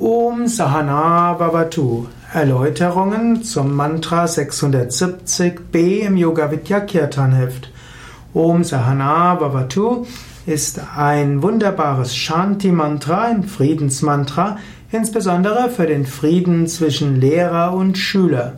Om Sahana Vavatu. Erläuterungen zum Mantra 670b im Yoga Vidya Kirtan Heft. Om Sahana Vavatu ist ein wunderbares Shanti-Mantra, ein Friedensmantra, insbesondere für den Frieden zwischen Lehrer und Schüler.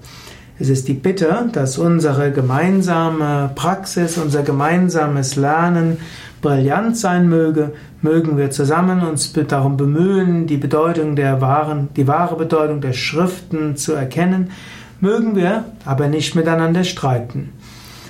Es ist die Bitte, dass unsere gemeinsame Praxis, unser gemeinsames Lernen brillant sein möge, mögen wir zusammen uns darum bemühen, die Bedeutung der wahren, die wahre Bedeutung der Schriften zu erkennen, mögen wir aber nicht miteinander streiten.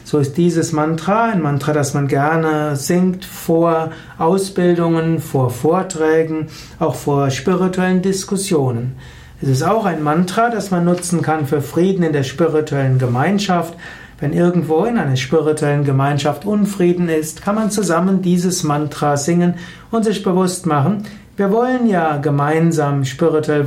So ist dieses Mantra ein Mantra, das man gerne singt vor Ausbildungen, vor Vorträgen, auch vor spirituellen Diskussionen. Es ist auch ein Mantra, das man nutzen kann für Frieden in der spirituellen Gemeinschaft. Wenn irgendwo in einer spirituellen Gemeinschaft Unfrieden ist, kann man zusammen dieses Mantra singen und sich bewusst machen, wir wollen ja gemeinsam spirituell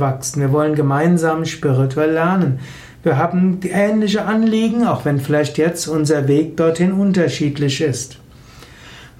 wachsen, wir wollen gemeinsam spirituell lernen. Wir haben ähnliche Anliegen, auch wenn vielleicht jetzt unser Weg dorthin unterschiedlich ist.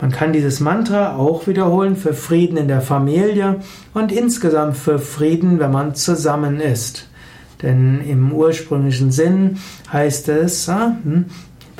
Man kann dieses Mantra auch wiederholen für Frieden in der Familie und insgesamt für Frieden, wenn man zusammen ist. Denn im ursprünglichen Sinn heißt es, hm,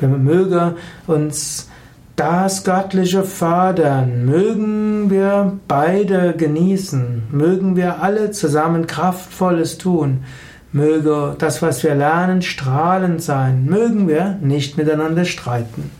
möge uns das Göttliche fördern, mögen wir beide genießen, mögen wir alle zusammen Kraftvolles tun, möge das, was wir lernen, strahlend sein, mögen wir nicht miteinander streiten.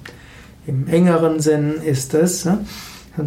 Im engeren Sinn ist es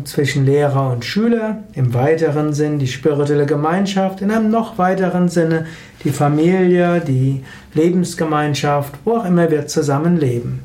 zwischen Lehrer und Schüler, im weiteren Sinn die spirituelle Gemeinschaft, in einem noch weiteren Sinne die Familie, die Lebensgemeinschaft, wo auch immer wir zusammenleben.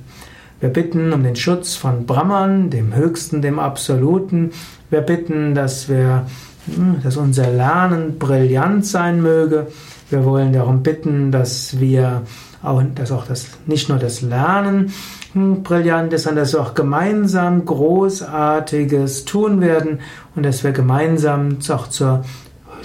Wir bitten um den Schutz von Brahman, dem Höchsten, dem Absoluten. Wir bitten, dass wir, hm, dass unser Lernen brillant sein möge. Wir wollen darum bitten, dass wir auch, dass auch das, nicht nur das Lernen hm, brillant ist, sondern dass wir auch gemeinsam Großartiges tun werden und dass wir gemeinsam auch zur,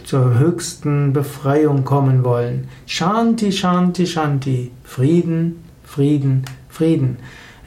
zur höchsten Befreiung kommen wollen. Shanti, Shanti, Shanti. Frieden, Frieden, Frieden.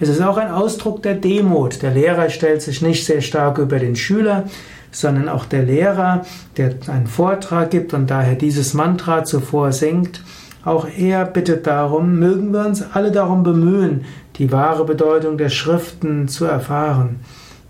Es ist auch ein Ausdruck der Demut. Der Lehrer stellt sich nicht sehr stark über den Schüler, sondern auch der Lehrer, der einen Vortrag gibt und daher dieses Mantra zuvor singt, auch er bittet darum, mögen wir uns alle darum bemühen, die wahre Bedeutung der Schriften zu erfahren.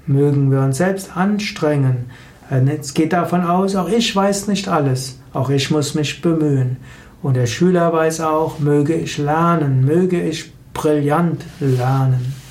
Mögen wir uns selbst anstrengen. Es geht davon aus, auch ich weiß nicht alles, auch ich muss mich bemühen. Und der Schüler weiß auch, möge ich lernen, möge ich brillant lernen.